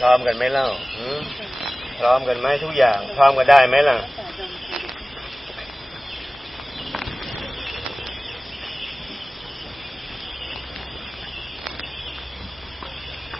พร้อมกันไหมเล่าพร้อมกันไหมทุกอย่าง พร้อมกันได้ไหมล่ะ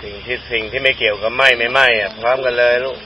สิ่งที่สิ่งที่ไม่เกี่ยวกับไหมไม่ไหมอะพร้อมกันเลยลูก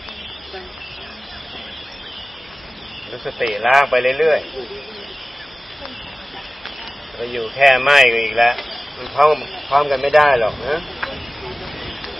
รู้สติลางไปเรื่อยๆไปอยู่แค่ไหมก็อีกแล้ว มันพร้อมพร้อมกันไม่ได้หรอกนะ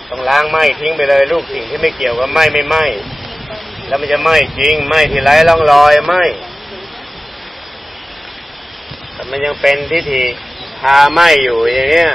ต้องล้างไหมทิ้งไปเลยลูกสิ่งที่ไม่เกี่ยวกับไหมไม่ไหมแล้วมันจะไหมจริงไหมที่ไร้ร่องรอยไหมแต่มันยังเป็นทิฏฐิพาไหมอยู่อย่างเงี้ย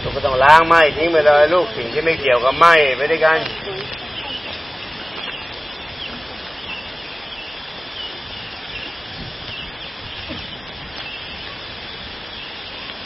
เราก็ต้องล้างไหมทิ้งไปเลยลูกสิ่งที่ไม่เกี่ยวกับไหมไปด้วยกัน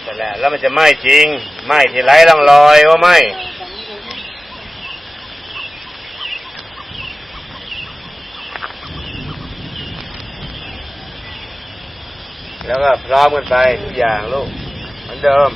แต่แหละแล้วมันจะไหม้จริงไหม้ที่ไร้ร่องรอยว่าไหม้ แล้วก็พร้อมกันไปทุกอย่างลูกเหมือนเดิม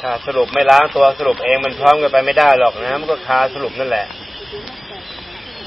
ถ้าสรุปไม่ล้างตัวสรุปเองมันพร้อมกันไปไม่ได้หรอกนะ มันก็คาสรุปนั่นแหละ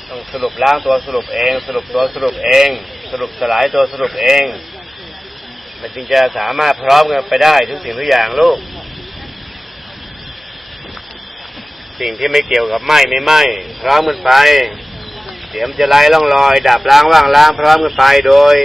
ต้องสรุปล้างตัวสรุปเอง สรุปตัวสรุปเอง สรุปสลายตัวสรุปเอง มันจึงจะสามารถพร้อมกันไปได้ทุกสิ่งทุกอย่างลูกสิ่งที่ไม่เกี่ยวกับไหมไม่ไหมพร้อมกันไป เดียมจะไล่ล่องลอย ดับล้างว่างล้างพร้อมกันไปโดย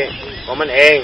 ของมันเอง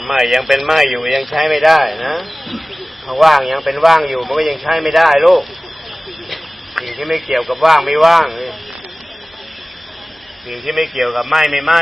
ำไมยังเป็นไม้อยู่ยังใช้ไม่ได้นะถ้าว่างยังเป็นว่างอยู่มันก็ยังใช้ไม่ได้ลูกสิ่งที่ไม่เกี่ยวกับว่างไม่ว่างสิ่งที่ไม่เกี่ยวกับไม่ไม่ไหม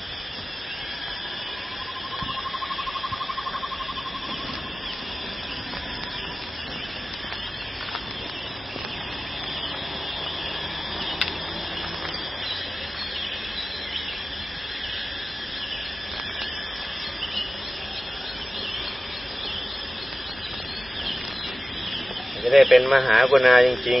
จะได้เป็นมหากุณาจริง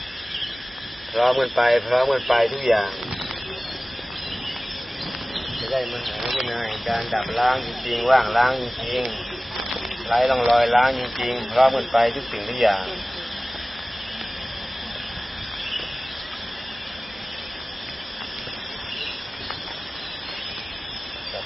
ๆ พร้อมกันไป พร้อมกันไปทุกอย่าง จะได้มหากุณาแห่งการดับล้างจริงๆว่างล้างจริงๆไร้ร่องรอยล้างจริงๆ พร้อมกันไปทุกสิ่งทุกอย่าง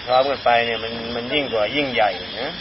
พร้อมกันไปเนี่ยมันมันยิ่งกว่ายิ่งใหญ่นะ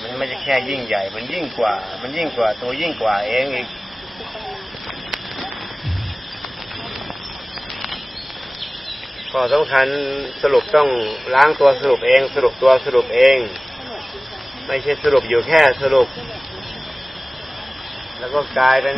มันไม่ใช่แค่ยิ่งใหญ่ มันยิ่งกว่า มันยิ่งกว่า ตัวยิ่งกว่าเองอีกก็สำคัญสรุปต้องล้างตัวสรุปเอง สรุปตัวสรุปเอง ไม่ใช่สรุปอยู่แค่สรุป แล้วก็กลายเป็น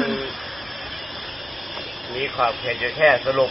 มีขอบเขตอยู่แค่สรุป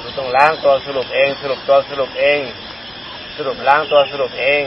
เราต้องล้างตัวสรุปเอง สรุปตัวสรุปเอง สรุปล้างตัวสรุปเอง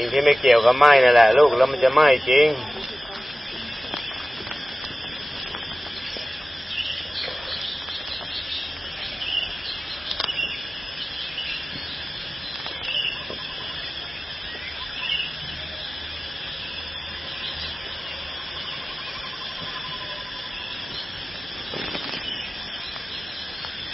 สิ่งที่ไม่เกี่ยวกับไหม้นั่นแหละ ลูกแล้วมันจะไหม้จริง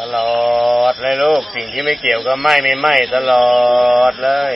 ตลอดเลยลูกสิ่งที่ไม่เกี่ยวกับไหม้ไม่ไหม้ตลอดเลย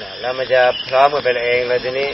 นะแล้วมันจะพร้อมกันเป็นเองเลยทีนี้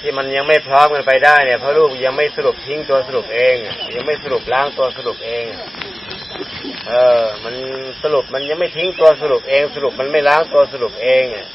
ที่มันยังไม่พร้อมกันไปได้เนี่ยเพราะลูกยังไม่สรุปทิ้งตัวสรุปเอง ยังไม่สรุปล้างตัวสรุปเอง เออ มันสรุปมันยังไม่ทิ้งตัวสรุปเอง สรุปมันไม่ล้างตัวสรุปเองอะ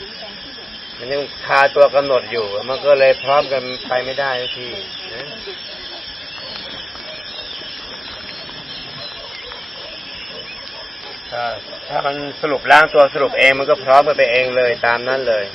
มันยังคาตัวกำหนดอยู่ มันก็เลยพร้อมกันไปไม่ได้ทีนะถ้าถ้ามันสรุปล้างตัวสรุปเองมันก็พร้อมกันไปเองเลยตามนั้นเลย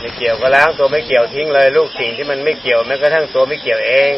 ไม่เกี่ยวก็ล้างตัวไม่เกี่ยวทิ้งเลย ลูกสิ่งที่มันไม่เกี่ยวแม้กระทั่งตัวไม่เกี่ยวเอง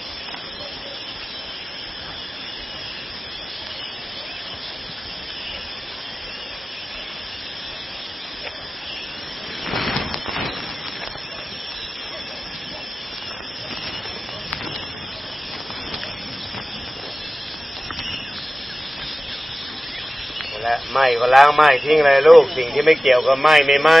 ละไหม้ก็ล้างไหม้ทิ้งเลยลูก สิ่งที่ไม่เกี่ยวก็ไหม้ไม่ไหม้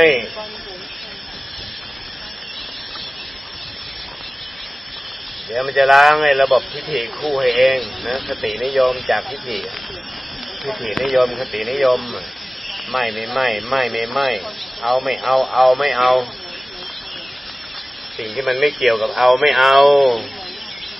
เดี๋ยวมันจะล้างให้ระบบทิฏฐิคู่ให้เองนะสตินิยมจากทิฏฐิทิฏฐินิยมสตินิยมไม้ไม่ไม้ไม้ไม่ไม้เอาไม่เอา เอาไม่เอา สิ่งที่มันไม่เกี่ยวกับเอาไม่เอา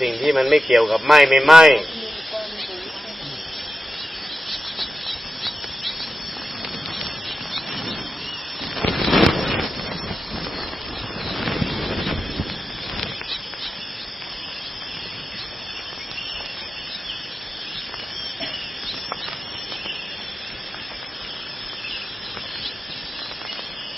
สิ่งที่มันไม่เกี่ยวกับไม้ไม่ไม้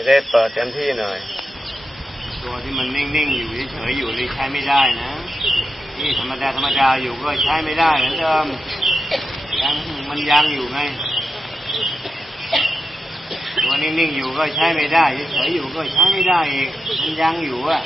จะได้เปิดเต็มที่หน่อย ตัวที่มันนิ่งๆอยู่เฉยๆอยู่นี่ใช้ไม่ได้นะนี่ธรรมดาธรรมดาอยู่ก็ใช้ไม่ได้เหมือนเดิมยังมันยังอยู่ไงตัวนิ่งๆอยู่ก็ใช้ไม่ได้เฉยๆอยู่ก็ใช้ไม่ได้อีกมันยังอยู่อะ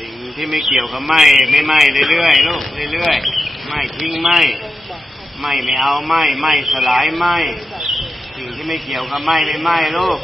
สิ่ง ที่ไม่เกี่ยวกับไหมไม่ไหมเรื่อยๆลูกเรื่อยๆไหมทิ้งไหมไหมไม่เอาไหมไหมสลายไหมสิ่งที่ไม่เกี่ยวกับไหมไม่ไหมลูก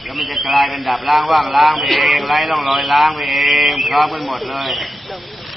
เดี๋ยวมันจะกลายเป็นดับล้างว่างล้างไปเองไร้ร่องรอยล้างไปเองพร้อมกันหมดเลย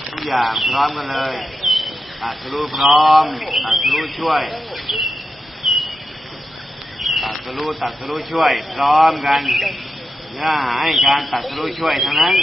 ทุกอย่างพร้อมกันเลยตัดสรู้พร้อมตัดสรู้ช่วยตัดสรู้ตัดสรู้ช่วย พร้อมกัน เนื้อหาให้การตัดสรู้ช่วยทั้งนั้น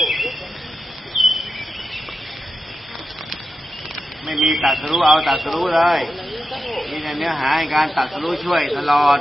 ไม่มีตัดสรู้เอาตัดสรู้เลยมีแต่เนื้อหาให้การตัดสรู้ช่วยตลอด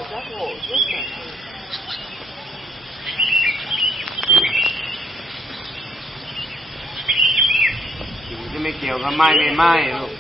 สิ่งที่ไม่เกี่ยวกับไม้ไม่ไม้ลูก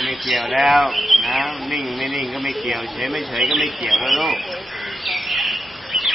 ก็ไม่เกี่ยวแล้วนะนิ่งไม่นิ่งก็ไม่เกี่ยวเฉยไม่เฉยก็ไม่เกี่ยวแล้วลูก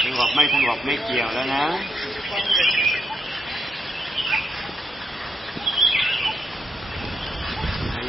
สงบไม่สงบไม่เกี่ยวแล้วนะ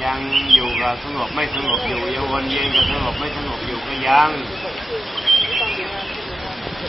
ยังอยู่กับสงบไม่สงบอยู่ยังวนเวียนกับสงบไม่สงบอยู่ก็ยัง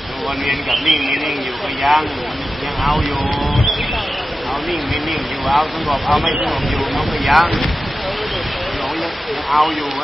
ยวนเวียนกับนิ่งไม่นิ่งอยู่ก็ยังยังเอาอยู่ เอานิ่งไม่นิ่งอยู่เอาสงบเอาไม่สงบอยู่มันก็ยัง หลงยังยังเอาอยู่ไหม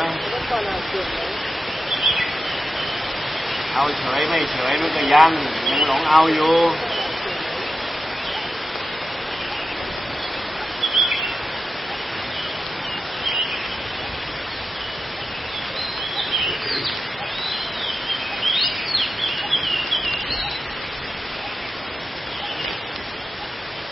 เอาเฉยไม่เฉยมันก็ยังยังหลงเอาอยู่